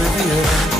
with.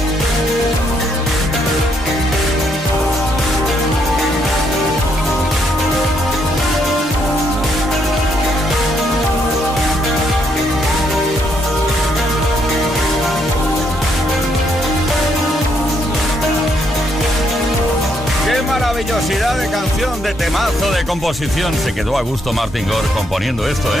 Composición. Se quedó a gusto Martin Gore componiendo esto, ¿eh?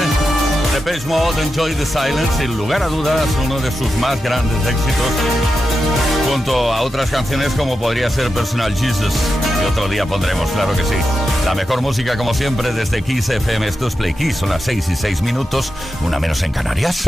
The Page Mode, Enjoy the Silence, sin lugar a dudas, uno de sus más grandes éxitos, junto a otras canciones como podría ser Personal Jesus. Y otro día pondremos, claro que sí. La mejor música, como siempre, desde Kiss FM. Esto es Play Kiss, son las 6 y 6 minutos, una menos en Canarias.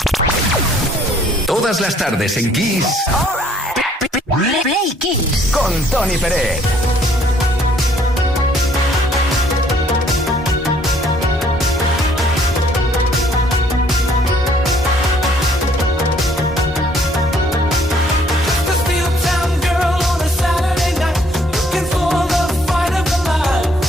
Todas las tardes en Kiss. Play Kiss. Con Tony Pérez.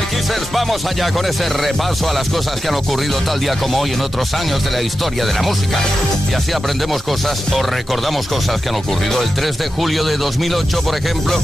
Kissers, vamos allá con ese repaso a las cosas que han ocurrido tal día como hoy en otros años de la historia de la música. Y así aprendemos cosas o recordamos cosas que han ocurrido. El 3 de julio de 2008, por ejemplo,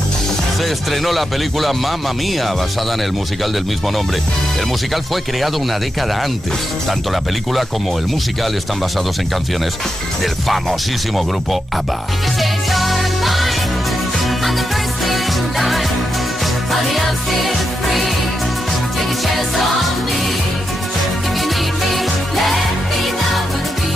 se estrenó la película Mamma Mía, basada en el musical del mismo nombre. El musical fue creado una década antes. Tanto la película como el musical están basados en canciones del famosísimo grupo ABBA.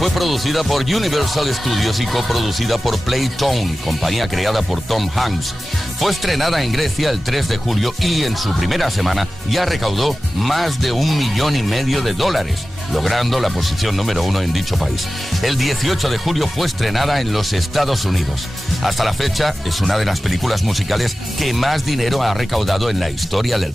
Fue producida por Universal Studios y coproducida por Playtone, compañía creada por Tom Hanks. Fue estrenada en Grecia el 3 de julio y en su primera semana ya recaudó más de un millón y medio de dólares, logrando la posición número uno en dicho país. El 18 de julio fue estrenada en los Estados Unidos. Hasta la fecha es una de las películas musicales que más dinero ha recaudado en la historia del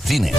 cine.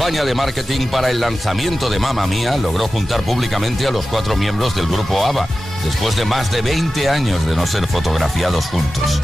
Campaña de marketing para el lanzamiento de Mamma Mía logró juntar públicamente a los cuatro miembros del grupo ABBA, después de más de 20 años de no ser fotografiados juntos.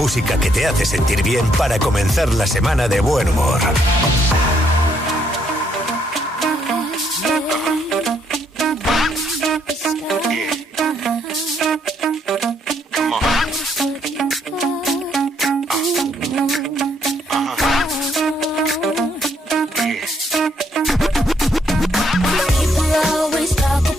Música que te hace sentir bien para comenzar la semana de buen humor.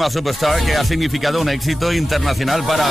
Tema Superstar que ha significado un éxito internacional para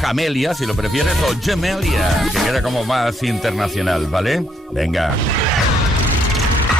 Camelia, si lo prefieres, o Gemelia, que queda como más internacional, ¿vale? Venga.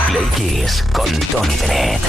Play Kiss con Tony Bennett.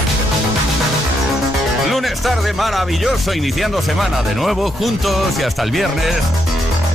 Lunes tarde maravilloso, iniciando semana de nuevo juntos y hasta el viernes.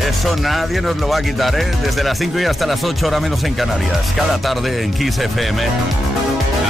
Eso nadie nos lo va a quitar, ¿eh? Desde las 5 y hasta las 8 horas menos en Canarias. Cada tarde en Kiss FM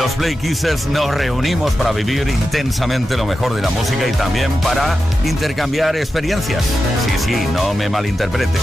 los Play Kissers nos reunimos para vivir intensamente lo mejor de la música y también para intercambiar experiencias. Sí, sí, no me malinterpretes.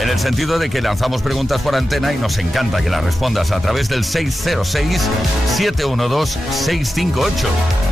En el sentido de que lanzamos preguntas por antena y nos encanta que las respondas a través del 606-712-658.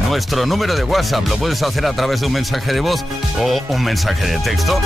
Nuestro número de WhatsApp lo puedes hacer a través de un mensaje de voz o un mensaje de texto.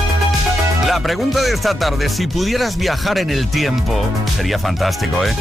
La pregunta de esta tarde, si pudieras viajar en el tiempo, sería fantástico, ¿eh?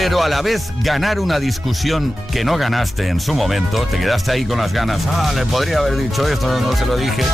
Pero a la vez ganar una discusión que no ganaste en su momento, te quedaste ahí con las ganas, ah, le podría haber dicho esto, no, se lo dije.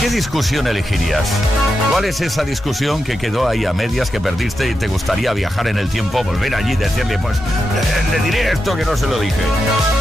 ¿Qué discusión elegirías? ¿Cuál es esa discusión que quedó ahí a medias, que perdiste y te gustaría viajar en el tiempo, volver allí y decirle, pues, le, diré esto que no se lo dije?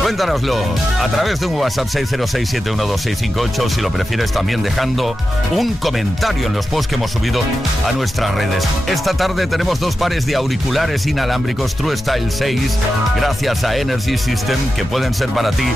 Cuéntanoslo a través de un WhatsApp 606712658, si lo prefieres también dejando un comentario en los posts que hemos subido a nuestras redes. Esta tarde tenemos dos pares de auriculares inalámbricos True Style 6, gracias a Energy System, que pueden ser para ti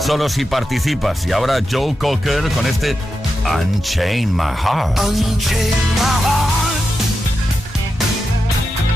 solo si participas. Y ahora Joe Cocker con este Unchain My Heart. Unchain my heart.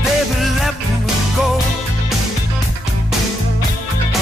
Baby, let me go.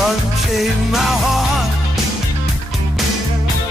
Unchain my heart.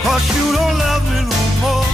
Cause you don't love me no more.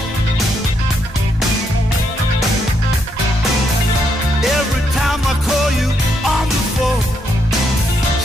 Every time I call you on the phone,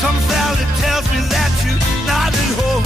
some valley tells me that you're not at home.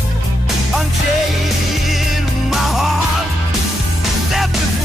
Unchain my heart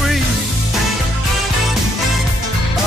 free.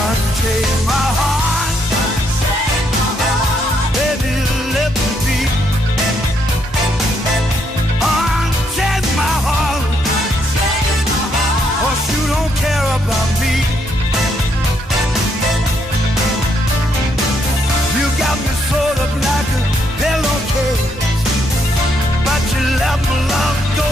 Unchain my heart. Unchain my heart. Baby,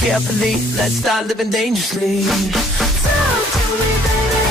carefully. Let's start living dangerously. Talk to me, baby.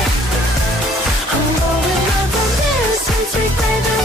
I'm going up on this sweet, baby.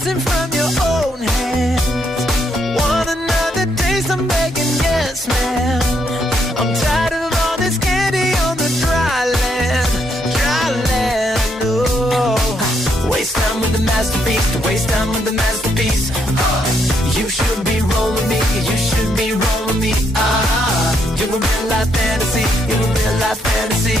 life fantasy, you a real life fantasy.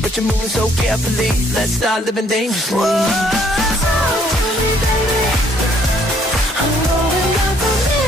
But you're moving so carefully, let's start living dangerously. Whoa, baby. I'm going up on me,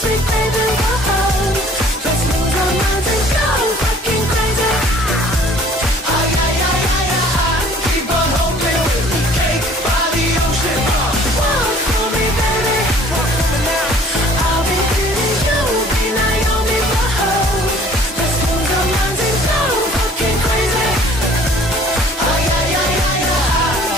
sweet, baby. Whoa.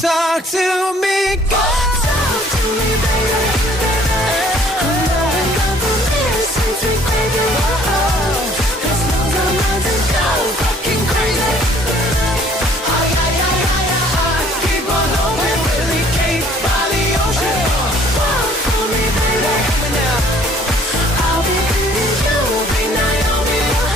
Talk to me.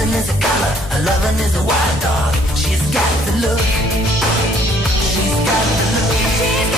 nothing is a color, loving is a wild dog. She's got the look. She's got the look. She's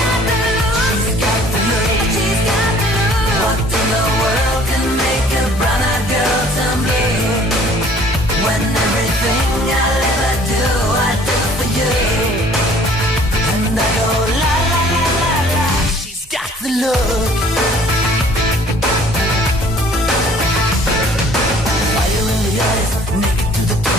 got the look. She's got the look. What in the world can make a girl turn blue? When everything I ever do, I do for you. And I go la la la la la. She's got the look.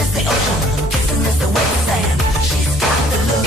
is the ocean, kissing is the sand. She's got the look.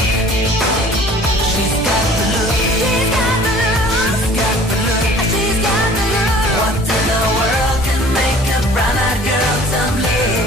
She's got the look. She's got the look. She's got the look. What in the world can make a brown-eyed girl turn blue?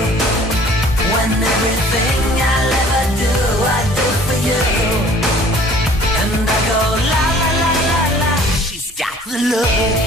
When everything I ever do, I do for you, and I go la la la la la. She's got the look.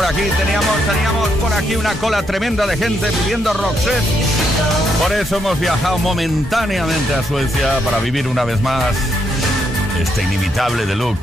por aquí. Teníamos, teníamos por aquí una cola tremenda de gente pidiendo Roxette. Por eso hemos viajado momentáneamente a Suecia para vivir una vez más este inimitable de look.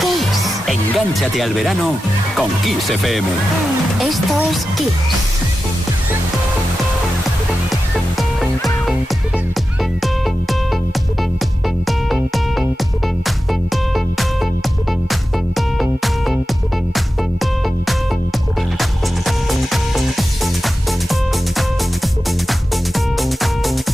Kiss. Engánchate al verano con Kiss FM. Esto es Kiss.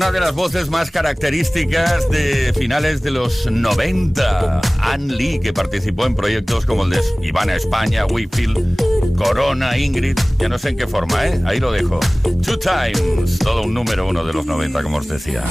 Una de las voces más características de finales de los 90, Ann Lee, que participó en proyectos como el de Ivana España, Whitfield, Corona, Ingrid, ya no sé en qué forma, ¿eh? Ahí lo dejo. Two Times, todo un número uno de los 90, como os decía.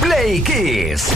Play Kiss.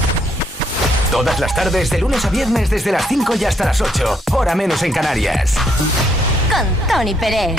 Todas las tardes, de lunes a viernes, desde las 5 y hasta las 8. Hora menos en Canarias. Con Tony Pérez.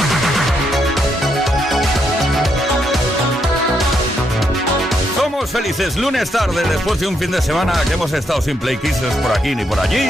Felices lunes tarde después de un fin de semana que hemos estado sin Play Kisses por aquí ni por allí.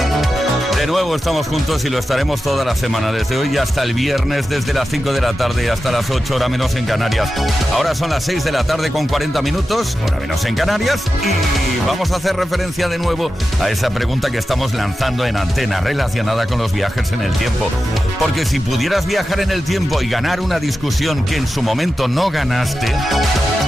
De nuevo estamos juntos y lo estaremos toda la semana, desde hoy hasta el viernes, desde las 5 de la tarde hasta las 8 hora menos en Canarias. Ahora son las 6 de la tarde con 40 minutos, hora menos en Canarias, y vamos a hacer referencia de nuevo a esa pregunta que estamos lanzando en antena relacionada con los viajes en el tiempo. Porque si pudieras viajar en el tiempo y ganar una discusión que en su momento no ganaste,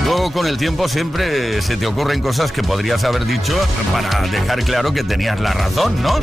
luego con el tiempo siempre se te ocurren cosas que podrías haber dicho para dejar claro que tenías la razón, ¿no?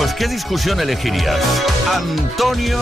Pues ¿qué discusión elegirías? Antonio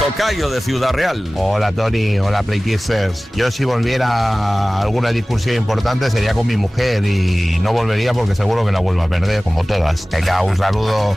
Tocayo de Ciudad Real. Hola Tony, hola Playkissers. Yo si volviera a alguna discusión importante sería con mi mujer y no volvería porque seguro que la vuelvo a perder, como todas. Venga, un saludo.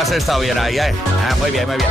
Has estado bien ahí, ¿eh? Ah, muy bien, muy bien.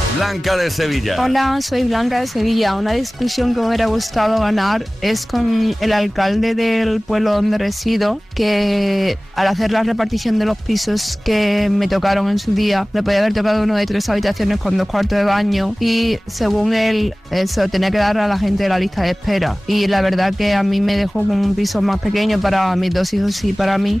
Blanca de Sevilla. Hola, soy Blanca de Sevilla. Una discusión que me hubiera gustado ganar es con el alcalde del pueblo donde resido, que al hacer la repartición de los pisos que me tocaron en su día, me podía haber tocado uno de tres habitaciones con dos cuartos de baño y según él, eso tenía que dar a la gente la lista de espera. Y la verdad que a mí me dejó con un piso más pequeño para mis dos hijos y para mí,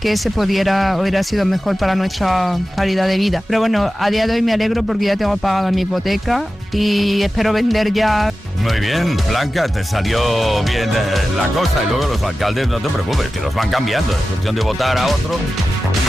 que se pudiera, hubiera sido mejor para nuestra calidad de vida. Pero bueno, a día de hoy me alegro porque ya tengo pagada mi hipoteca y espero vender ya. Muy bien, Blanca, te salió bien eh, la cosa y luego los alcaldes, no te preocupes, que los van cambiando. Es cuestión de votar a otro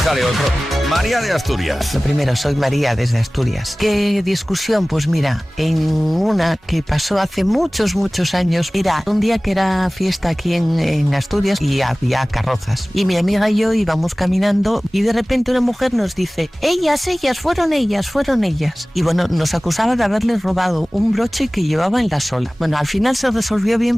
sale otro. María de Asturias. Lo primero, soy María desde Asturias. ¿Qué discusión? Pues mira, en una que pasó hace muchos, muchos años, era un día que era fiesta aquí en, en Asturias y había carrozas. Y mi amiga y yo íbamos caminando y de repente una mujer nos dice, ellas, ellas, fueron ellas, fueron ellas. Y bueno, nos acusaba de haberle robado un broche que llevaba en la sola. Bueno, al final se resolvió bien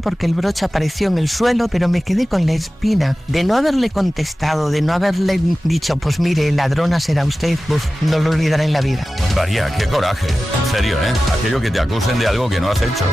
porque el broche apareció en el suelo, pero me quedé con la espina de no haberle contestado, de no haberle dicho, pues mire, ladrona será usted, Uf, no lo olvidaré en la vida. Pues María, qué coraje. En serio, ¿eh? Aquello que te acusen de algo que no has hecho.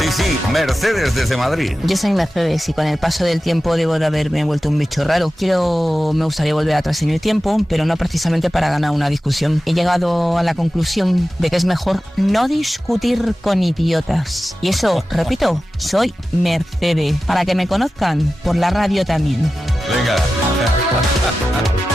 Sí, sí, Mercedes desde Madrid. Yo soy Mercedes y con el paso del tiempo debo de haberme vuelto un bicho raro. Quiero, me gustaría volver atrás en el tiempo, pero no precisamente para ganar una discusión. He llegado a la conclusión de que es mejor no discutir con idiotas. Y eso, repito, soy Mercedes. Para que me conozcan, por la radio también. Venga.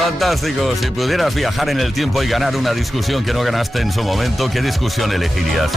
Fantástico, si pudieras viajar en el tiempo y ganar una discusión que no ganaste en su momento, ¿qué discusión elegirías?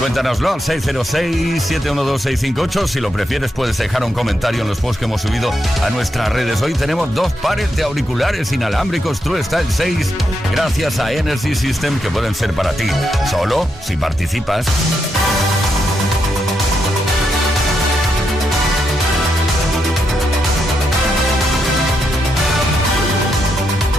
Cuéntanoslo al 606-712-658. Si lo prefieres, puedes dejar un comentario en los posts que hemos subido a nuestras redes. Hoy tenemos dos pares de auriculares inalámbricos True Style 6, gracias a Energy System, que pueden ser para ti. Solo si participas.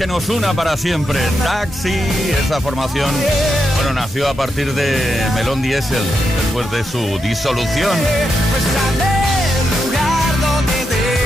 que nos una para siempre. Taxi, esa formación, bueno, nació a partir de Melón Diesel, después de su disolución.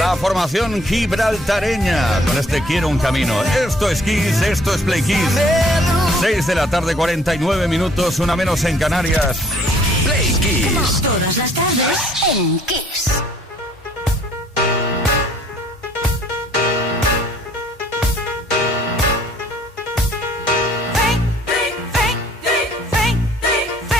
La formación gibraltareña, con este quiero un camino. Esto es Kiss, esto es Play Kiss. 6 de la tarde, 49 minutos, una menos en Canarias. Play Kiss. Todas las tardes en Kiss.